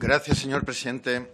Gracias, señor presidente.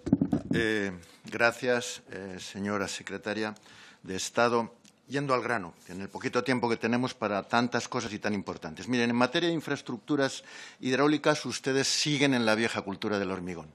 Eh, gracias, eh, señora secretaria de Estado. Yendo al grano, en el poquito tiempo que tenemos para tantas cosas y tan importantes. Miren, en materia de infraestructuras hidráulicas, ustedes siguen en la vieja cultura del hormigón.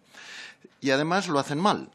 Y además lo hacen mal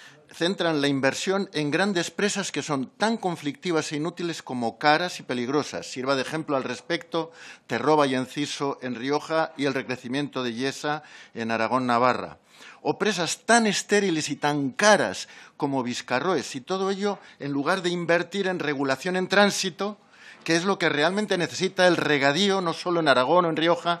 centran la inversión en grandes presas que son tan conflictivas e inútiles como caras y peligrosas. Sirva de ejemplo al respecto Terroba y Enciso en Rioja y el recrecimiento de Yesa en Aragón, Navarra. O presas tan estériles y tan caras como Vizcarroes, y todo ello en lugar de invertir en regulación en tránsito, que es lo que realmente necesita el regadío, no solo en Aragón o en Rioja,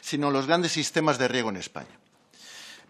sino los grandes sistemas de riego en España.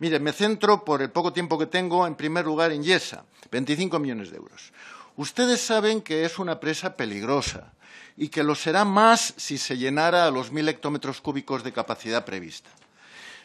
Mire, me centro, por el poco tiempo que tengo, en primer lugar en Yesa, 25 millones de euros. Ustedes saben que es una presa peligrosa y que lo será más si se llenara a los mil hectómetros cúbicos de capacidad prevista.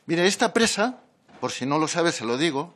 Mire, esta presa, por si no lo sabe, se lo digo,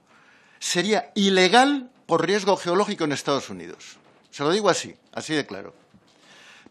sería ilegal por riesgo geológico en Estados Unidos. Se lo digo así, así de claro.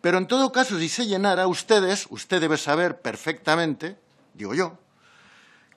Pero en todo caso, si se llenara, ustedes, usted debe saber perfectamente, digo yo,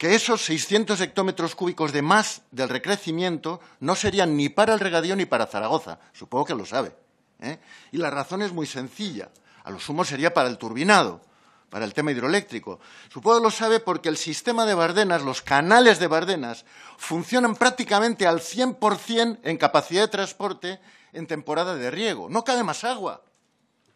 que esos 600 hectómetros cúbicos de más del recrecimiento no serían ni para el regadío ni para Zaragoza. Supongo que lo sabe. ¿eh? Y la razón es muy sencilla. A lo sumo sería para el turbinado, para el tema hidroeléctrico. Supongo que lo sabe porque el sistema de Bardenas, los canales de Bardenas, funcionan prácticamente al 100% en capacidad de transporte en temporada de riego. No cabe más agua.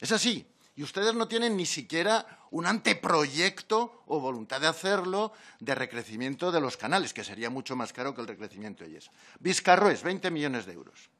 Es así y ustedes no tienen ni siquiera un anteproyecto o voluntad de hacerlo de recrecimiento de los canales, que sería mucho más caro que el recrecimiento de ellos. Vizcarroes, 20 millones de euros.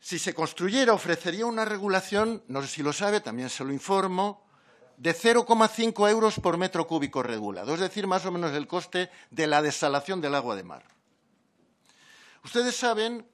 Si se construyera, ofrecería una regulación, no sé si lo sabe, también se lo informo, de 0,5 euros por metro cúbico regulado, es decir, más o menos el coste de la desalación del agua de mar. Ustedes saben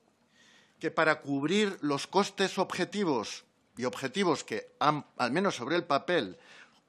que para cubrir los costes objetivos y objetivos que, al menos sobre el papel,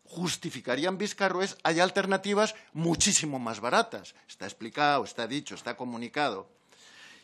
justificarían Vizcarroes, hay alternativas muchísimo más baratas. Está explicado, está dicho, está comunicado.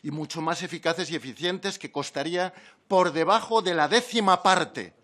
Y mucho más eficaces y eficientes que costaría por debajo de la décima parte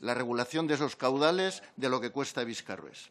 la regulación de esos caudales de lo que cuesta Vizcarroes.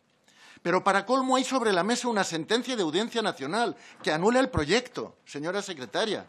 Pero para colmo hay sobre la mesa una sentencia de audiencia nacional que anula el proyecto, señora secretaria.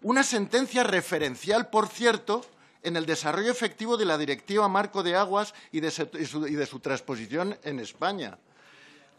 Una sentencia referencial, por cierto, en el desarrollo efectivo de la Directiva Marco de Aguas y de, su, transposición en España.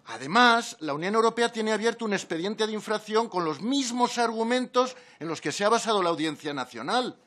Además, la Unión Europea tiene abierto un expediente de infracción con los mismos argumentos en los que se ha basado la Audiencia Nacional.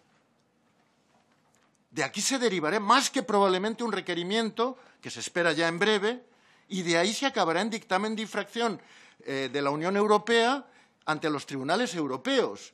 De aquí se derivará más que probablemente un requerimiento que se espera ya en breve y de ahí se acabará en dictamen de infracción eh, de la Unión Europea ante los tribunales europeos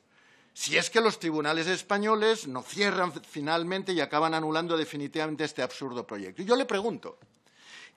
si es que los tribunales españoles no cierran finalmente y acaban anulando definitivamente este absurdo proyecto. Y yo le pregunto,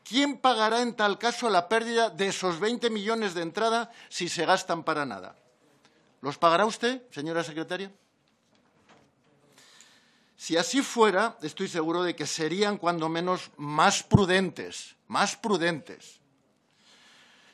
¿quién pagará en tal caso la pérdida de esos 20 millones de entrada si se gastan para nada? ¿Los pagará usted, señora secretaria? Si así fuera, estoy seguro de que serían cuando menos más prudentes, más prudentes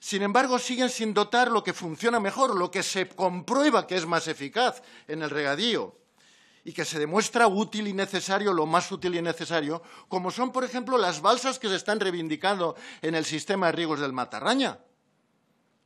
sin embargo, siguen sin dotar lo que funciona mejor, lo que se comprueba que es más eficaz en el regadío y que se demuestra útil y necesario, lo más útil y necesario, como son, por ejemplo, las balsas que se están reivindicando en el sistema de riegos del Matarraña.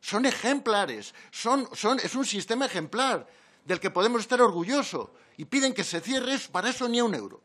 Son ejemplares, es un sistema ejemplar del que podemos estar orgullosos y piden que se cierre, para eso ni un euro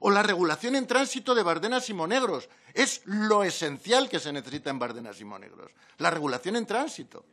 o la regulación en tránsito de Bardenas y Monegros. Es lo esencial que se necesita en Bardenas y Monegros, la regulación en tránsito.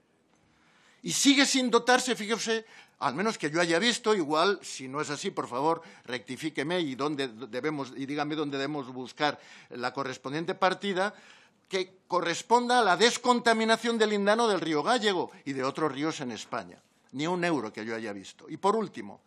Y sigue sin dotarse, fíjese, al menos que yo haya visto, igual, si no es así, por favor, rectifíqueme y, dónde debemos, y dígame dónde debemos buscar la correspondiente partida, que corresponda a la descontaminación del lindano del río Gallego y de otros ríos en España. Ni un euro que yo haya visto. Y por último,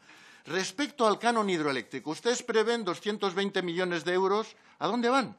Respecto al canon hidroeléctrico, ustedes prevén 220 millones de euros. ¿A dónde van?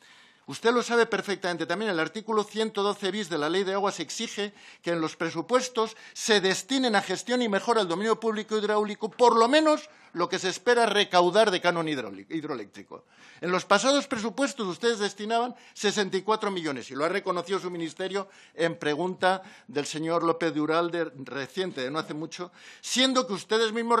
Usted lo sabe perfectamente. También el artículo 112 bis de la Ley de Aguas exige que en los presupuestos se destinen a gestión y mejora del dominio público hidráulico por lo menos lo que se espera recaudar de canon hidroeléctrico. En los pasados presupuestos ustedes destinaban 64 millones y lo ha reconocido su ministerio en pregunta del señor López de Uralde reciente, de no hace mucho, siendo que ustedes mismos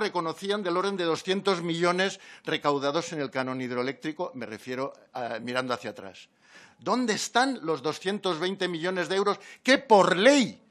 reconocían del orden de 200 millones recaudados en el canon hidroeléctrico, me refiero mirando hacia atrás. ¿Dónde están los 220 millones de euros que por ley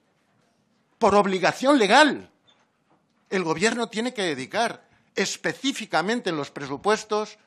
por obligación legal. El Gobierno tiene que dedicar específicamente en los presupuestos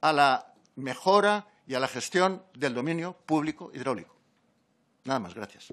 a la mejora y a la gestión del dominio público hidráulico. Nada más, gracias.